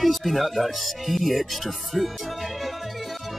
He's been at that ski extra fruit.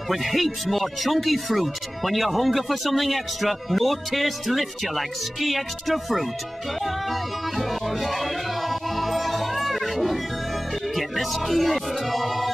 With heaps more chunky fruit. When you hunger for something extra, no taste lifts you like ski extra fruit. Get the ski lift.